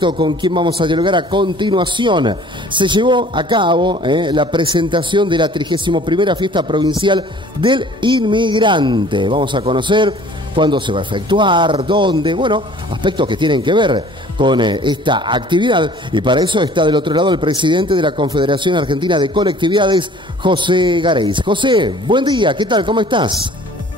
con quien vamos a dialogar a continuación. Se llevó a cabo eh, la presentación de la 31 fiesta provincial del inmigrante. Vamos a conocer cuándo se va a efectuar, dónde, bueno, aspectos que tienen que ver con eh, esta actividad. Y para eso está del otro lado el presidente de la Confederación Argentina de Colectividades, José Gareis. José, buen día, ¿qué tal? ¿Cómo estás?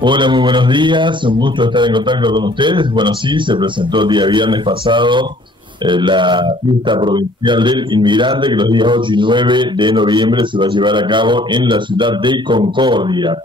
Hola, muy buenos días. Un gusto estar en contacto con ustedes. Bueno, sí, se presentó el día viernes pasado eh, la fiesta provincial del inmigrante que los días 8 y 9 de noviembre se va a llevar a cabo en la ciudad de Concordia.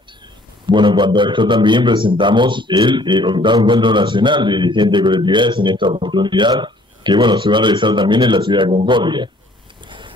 Bueno, en cuanto a esto también presentamos el eh, octavo encuentro nacional de dirigentes de colectividades en esta oportunidad, que bueno, se va a realizar también en la ciudad de Concordia.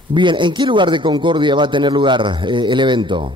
Bien, ¿en qué lugar de Concordia va a tener lugar eh, el evento?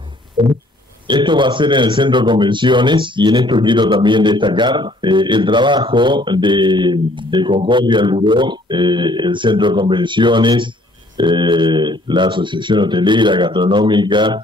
Esto va a ser en el centro de convenciones y en esto quiero también destacar eh, el trabajo de, Concordia, el Buró, eh, el centro de convenciones, eh, la Asociación Hotelera, Gastronómica,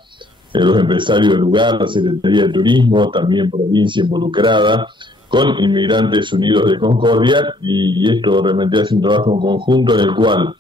los empresarios del lugar, la Secretaría de Turismo, también provincia involucrada, con Inmigrantes Unidos de Concordia y, esto realmente hace un trabajo en conjunto en el cual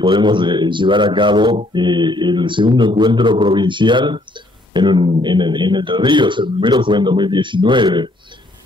podemos llevar a cabo el segundo encuentro provincial en, en, en Entre Ríos, el primero fue en 2019.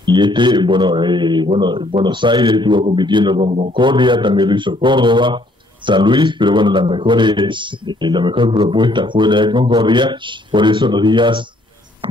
Y este, bueno, eh, bueno, Buenos Aires estuvo compitiendo con Concordia, también lo hizo Córdoba, San Luis, pero bueno, la mejor, es, eh, la mejor propuesta fue la de Concordia, por eso los días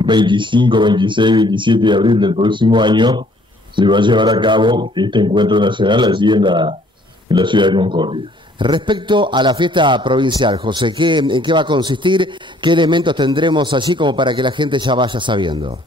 25, 26, 27 de abril del próximo año se va a llevar a cabo este encuentro nacional allí en la, en la ciudad de Concordia. Respecto a la fiesta provincial, José, ¿en qué va a consistir? ¿Qué elementos tendremos allí como para que la gente ya vaya sabiendo?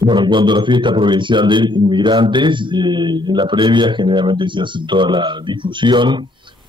Bueno, en cuanto a la fiesta provincial de inmigrantes, eh, en la previa generalmente se hace toda la difusión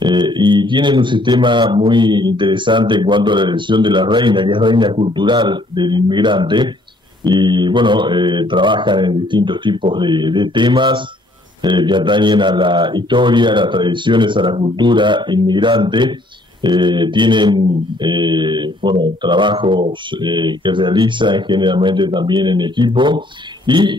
eh, y tienen un sistema muy interesante en cuanto a la elección de la reina, que es reina cultural del inmigrante, y bueno, eh, trabajan en distintos tipos de temas eh, que atañen a la historia, a las tradiciones, a la cultura inmigrante. Eh, tienen eh, bueno, trabajos que realizan generalmente también en equipo y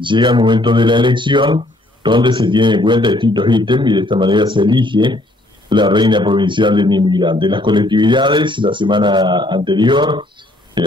llega el momento de la elección donde se tienen en cuenta distintos ítems y de esta manera se elige la reina provincial del inmigrante. Las colectividades la semana anterior,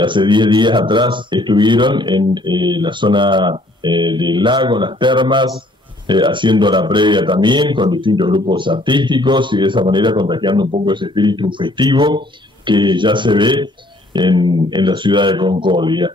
hace 10 días atrás, estuvieron en la zona del lago, las termas, eh, haciendo la previa también con distintos grupos artísticos y de esa manera contagiando un poco ese espíritu festivo que ya se ve en, la ciudad de Concordia.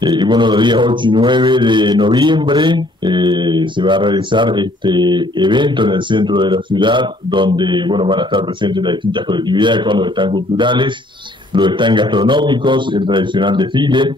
Eh, y bueno, los días 8 y 9 de noviembre eh, se va a realizar este evento en el centro de la ciudad, donde bueno van a estar presentes las distintas colectividades con los están culturales, los están gastronómicos, el tradicional desfile.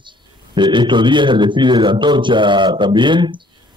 estos días el desfile de la antorcha también,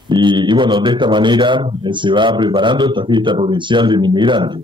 y, bueno, de esta manera eh, se va preparando esta fiesta provincial del inmigrante.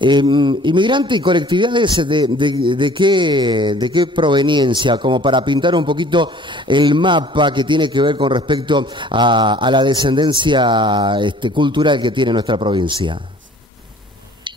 Eh, inmigrante y colectividades de, de, qué, de qué proveniencia, como para pintar un poquito el mapa que tiene que ver con respecto a, la descendencia este, cultural que tiene nuestra provincia.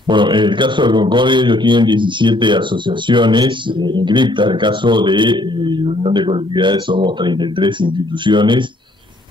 Bueno, en el caso de Concordia ellos tienen 17 asociaciones eh, en el caso de eh, la Unión de Colectividades somos 33 instituciones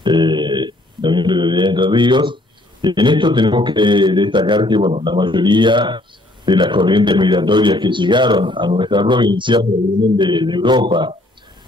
eh, también de Entre Ríos. En esto tenemos que destacar que bueno, la mayoría de las corrientes migratorias que llegaron a nuestra provincia provienen de, Europa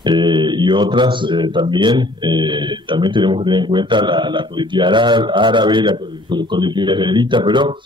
eh, y otras eh, también eh, también tenemos que tener en cuenta la, la colectividad árabe, la colectividad israelita, pero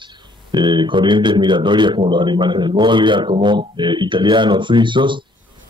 corrientes migratorias como los alemanes del Volga, como italianos, suizos,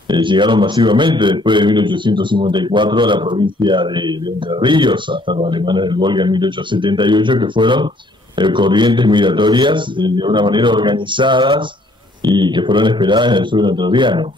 eh, llegaron masivamente después de 1854 a la provincia de, Entre Ríos, hasta los alemanes del Volga en 1878, que fueron eh, corrientes migratorias eh, de una manera organizadas y que fueron esperadas en el sur entrerriano.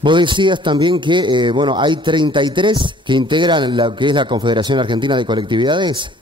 Vos decías también que, bueno, hay 33 que integran lo que es la Confederación Argentina de Colectividades.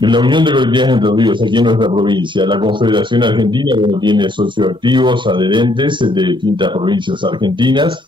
La Unión de Colectividades Entre Ríos, aquí en nuestra provincia, la Confederación Argentina, bueno, tiene socios activos, adherentes de distintas provincias argentinas.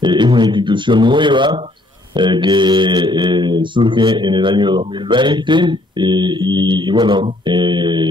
Eh, es una institución nueva eh, que eh, surge en el año 2020 y, bueno,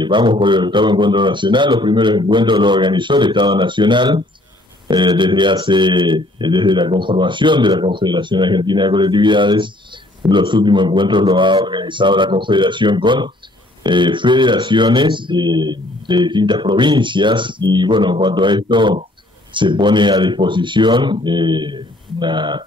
vamos por el octavo encuentro nacional. Los primeros encuentros los organizó el Estado Nacional desde hace, desde la conformación de la Confederación Argentina de Colectividades los últimos encuentros lo ha organizado la Confederación con eh, federaciones de distintas provincias y bueno, en cuanto a esto se pone a disposición una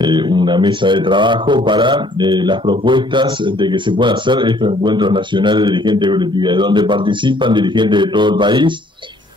eh, una mesa de trabajo para eh, las propuestas de que se puedan hacer estos encuentros nacionales de dirigentes de colectividad, donde participan dirigentes de todo el país,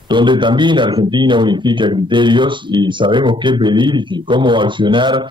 donde también Argentina unifica criterios y sabemos qué pedir y cómo accionar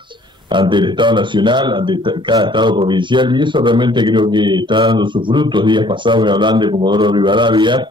ante el Estado Nacional, ante cada Estado provincial, y eso realmente creo que está dando sus frutos. Días pasados me hablan de Comodoro Rivadavia,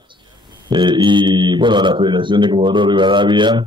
eh, y bueno, la Federación de Comodoro Rivadavia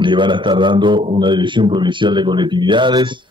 le van a estar dando una dirección provincial de colectividades,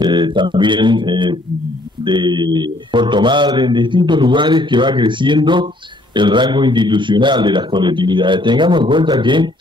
eh, también eh, de Puerto Madre, en distintos lugares que va creciendo el rango institucional de las colectividades. Tengamos en cuenta que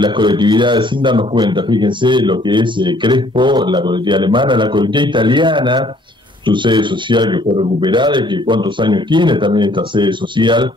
las colectividades, sin darnos cuenta, fíjense lo que es eh, Crespo, la colectividad alemana, la colectividad italiana, su sede social que fue recuperada y que cuántos años tiene también esta sede social,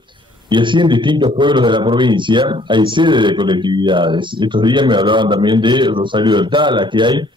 y así en distintos pueblos de la provincia hay sede de colectividades. Estos días me hablaban también de Rosario del Tala, que hay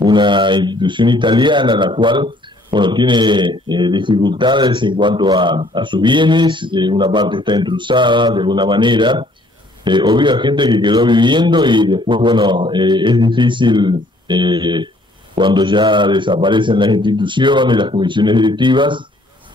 una institución italiana la cual bueno, tiene eh, dificultades en cuanto a, sus bienes, eh, una parte está intrusada de alguna manera, eh, obvio gente que quedó viviendo y después, bueno, eh, es difícil cuando ya desaparecen las instituciones, las comisiones directivas,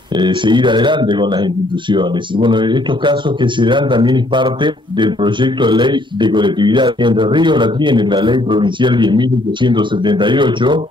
eh, seguir adelante con las instituciones. Y bueno, estos casos que se dan también es parte del proyecto de ley de colectividad. Entre Ríos la tiene la ley provincial 10.878,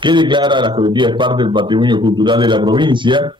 que declara a las colectividades parte del patrimonio cultural de la provincia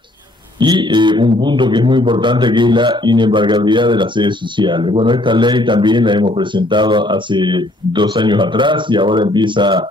y eh, un punto que es muy importante que es la inembargabilidad de las sedes sociales. Bueno, esta ley también la hemos presentado hace dos años atrás y ahora empieza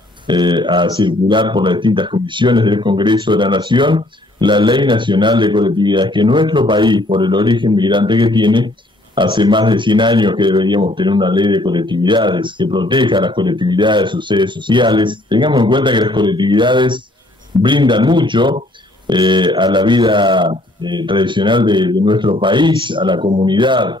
eh, a circular por las distintas comisiones del Congreso de la Nación la Ley Nacional de Colectividades, que nuestro país, por el origen migrante que tiene, hace más de 100 años que deberíamos tener una ley de colectividades que proteja a las colectividades, sus sedes sociales. Tengamos en cuenta que las colectividades brindan mucho eh, a la vida eh, tradicional de, nuestro país, a la comunidad,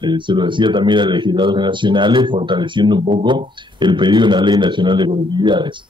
eh, se lo decía también a legisladores nacionales, fortaleciendo un poco el pedido de una ley nacional de colectividades.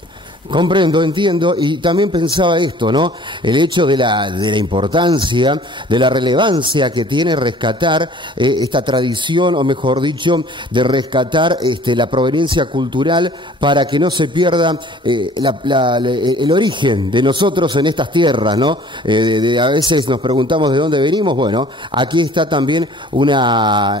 Comprendo, entiendo, y también pensaba esto, ¿no? El hecho de la, de la importancia, de la relevancia que tiene rescatar eh, esta tradición, o mejor dicho, de rescatar este, la proveniencia cultural para que no se pierda eh, el origen de nosotros en estas tierras, ¿no? Eh, a veces nos preguntamos de dónde venimos, bueno, aquí está también una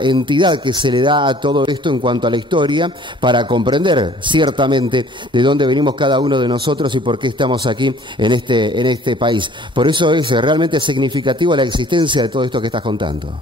entidad que se le da a todo esto en cuanto a la historia para comprender ciertamente de dónde venimos cada uno de nosotros y por qué estamos aquí en este, en este país. Por eso es realmente significativo la existencia de todo esto que estás contando.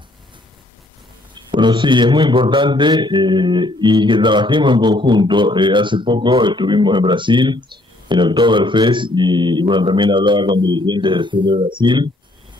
Bueno, sí, es muy importante eh, y que trabajemos en conjunto. Eh, hace poco estuvimos en Brasil, en Oktoberfest, y, bueno, también hablaba con dirigentes del sur de Brasil,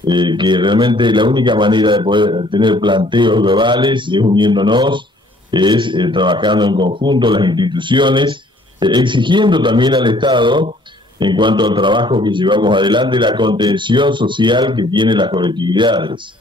eh, que realmente la única manera de poder tener planteos globales es uniéndonos, es trabajando en conjunto las instituciones exigiendo también al Estado, en cuanto al trabajo que llevamos adelante, la contención social que tienen las colectividades.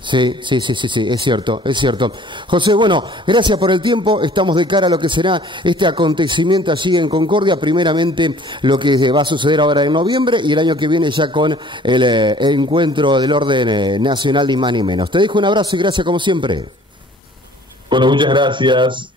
Sí, sí, sí, sí, sí, es cierto, es cierto. José, bueno, gracias por el tiempo. Estamos de cara a lo que será este acontecimiento allí en Concordia. Primeramente, lo que va a suceder ahora en noviembre y el año que viene ya con el, eh, encuentro del orden eh, nacional, ni más ni menos. Te dejo un abrazo y gracias como siempre. Bueno, muchas gracias.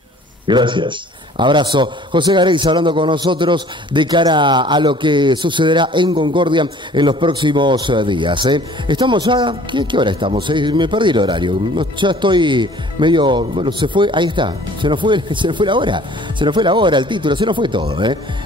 Gracias. Abrazo. José Gareis hablando con nosotros de cara a lo que sucederá en Concordia en los próximos eh, días. ¿eh? Estamos ya, ¿qué, hora estamos? Eh, me perdí el horario. Ya estoy medio, bueno, se fue, ahí está. Se nos fue, se nos fue la hora. Se nos fue la hora, el título, se nos fue todo.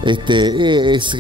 Este, es